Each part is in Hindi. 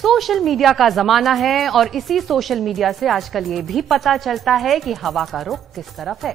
सोशल मीडिया का जमाना है और इसी सोशल मीडिया से आजकल ये भी पता चलता है कि हवा का रुख किस तरफ़ है।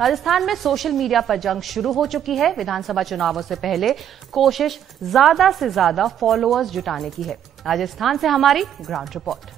राजस्थान में सोशल मीडिया पर जंग शुरू हो चुकी है। विधानसभा चुनावों से पहले कोशिश ज़्यादा से ज़्यादा फॉलोअर्स जुटाने की है। राजस्थान से हमारी ग्राउंड रिपोर्ट।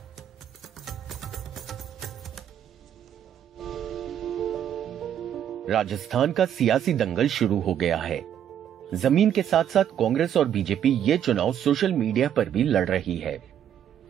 राजस्थान का सियासी दंगल शुरू हो गया है। ज़मीन के साथ साथ कांग्रेस और बीजेपी ये चुनाव सोशल मीडिया पर भी लड़ रही है।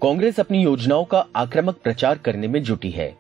कांग्रेस अपनी योजनाओं का आक्रामक प्रचार करने में जुटी है।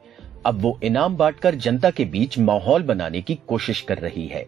अब वो इनाम बांटकर जनता के बीच माहौल बनाने की कोशिश कर रही है।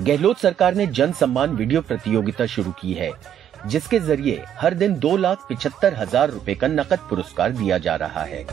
गहलोत सरकार ने जन सम्मान वीडियो प्रतियोगिता शुरू की है जिसके ज़रिए हर दिन दो लाख पिछहत्तर हज़ार रूपए का नकद पुरस्कार दिया जा रहा है।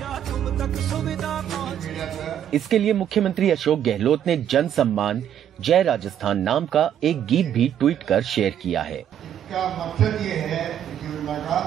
इसके लिए मुख्यमंत्री अशोक गहलोत ने जन सम्मान जय राजस्थान नाम का एक गीत भी ट्वीट कर शेयर किया है। इसका मकसद ये है इस योजना का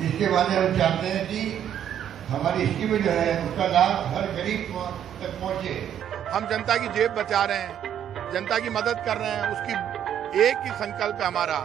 इसके बाद हम चाहते हैं कि हमारी स्कीम जो है उसका लाभ हर गरीब तक पहुँचे। हम जनता की जेब बचा रहे हैं जनता की मदद कर रहे हैं उसकी एक ही संकल्प है हमारा।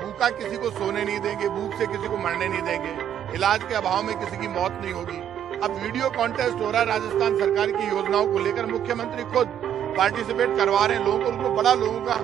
भूखा किसी को सोने नहीं देंगे भूख से किसी को मरने नहीं देंगे। इलाज के अभाव में किसी की मौत नहीं होगी। अब वीडियो कॉन्टेस्ट हो रहा है राजस्थान सरकार की योजनाओं को लेकर। मुख्यमंत्री खुद पार्टिसिपेट करवा रहे हैं लोगों को, उनको बड़ा लोगों का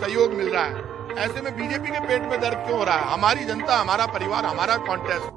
सहयोग मिल रहा है। ऐसे में बीजेपी के पेट में दर्द क्यों हो रहा है? हमारी जनता, हमारा परिवार, हमारा कॉन्टेस्ट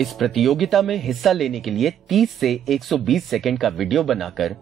इस प्रतियोगिता में हिस्सा लेने के लिए 30 से 120 सेकंड का वीडियो बनाकर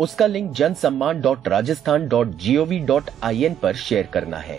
उसका link Jan Samman dot Rajasthan dot G O V dot I N पर शेयर करना है।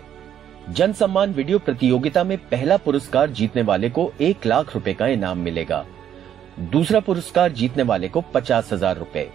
जन सम्मान वीडियो प्रतियोगिता में पहला पुरस्कार जीतने वाले को एक लाख रुपए का इनाम मिलेगा। दूसरा पुरस्कार जीतने वाले को पचास हज़ार रूपए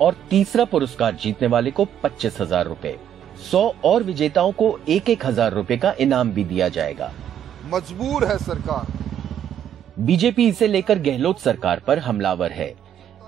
और तीसरा पुरस्कार जीतने वाले को पच्चीस हज़ार रूपए। सौ और विजेताओं को एक एक हज़ार रूपए का इनाम भी दिया जाएगा। मजबूर है सरकार। बीजेपी इसे लेकर गहलोत सरकार पर हमलावर है।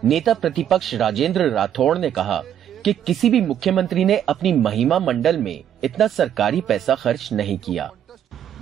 नेता प्रतिपक्ष राजेंद्र राठौड़ ने कहा कि किसी भी मुख्यमंत्री ने अपनी महिमा मंडल में इतना सरकारी पैसा खर्च नहीं किया।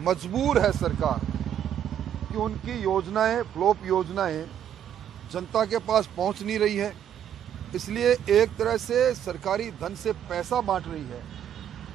मजबूर है सरकार कि उनकी योजनाएँ फ्लोप योजनाएँ जनता के पास पहुँच नहीं रही है। इसलिए एक तरह से सरकारी धन से पैसा बांट रही है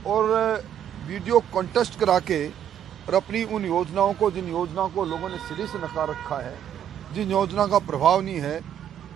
और वीडियो कॉन्टेस्ट करा के और अपनी उन योजनाओं को, जिन योजनाओं को लोगों ने सिरे से नकार रखा है, जिन योजना का प्रभाव नहीं है,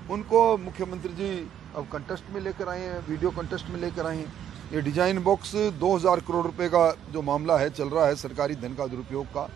उनको मुख्यमंत्री जी अब कंटेस्ट में लेकर आए हैं, वीडियो कंटेस्ट में लेकर आए हैं। ये डिज़ाइन बॉक्स 2000 करोड़ रुपए का जो मामला है, चल रहा है सरकारी धन का दुरुपयोग का,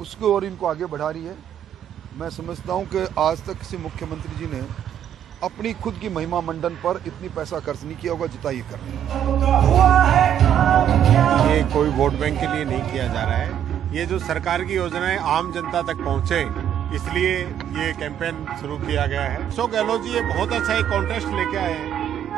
उसको और इनको आगे बढ़ा रही है। मैं समझता हूँ कि आज तक किसी मुख्यमंत्री जी ने अपनी खुद की महिमा मंडन पर इतनी पैसा खर्च नहीं किया होगा जितना ये कर ये कोई वोट बैंक के लिए नहीं किया जा रहा है। ये जो सरकार की योजनाएँ आम जनता तक पहुँचे, इसलिए ये कैंपेन शुरू किया गया है। अशोक गहलोत जी, ये बहुत अच्छा एक कॉन्टेस्ट लेके आए हैं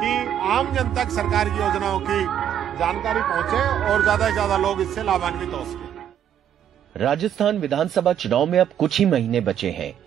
कि आम जनता सरकार की योजनाओं की जानकारी पहुँचे और ज़्यादा से ज़्यादा लोग इससे लाभान्वित हो सके। राजस्थान विधानसभा चुनाव में अब कुछ ही महीने बचे हैं।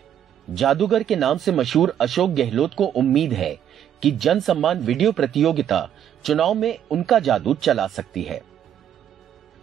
जादूगर के नाम से मशहूर अशोक गहलोत को उम्मीद है कि जन सम्मान वीडियो प्रतियोगिता चुनाव में उनका जादू चला सकती है।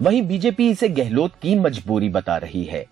वहीं बीजेपी इसे गहलोत की मजबूरी बता रही है।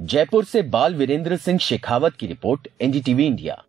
जयपुर से बाल वीरेंद्र सिंह शेखावत की रिपोर्ट, एनडीटीवी इंडिया।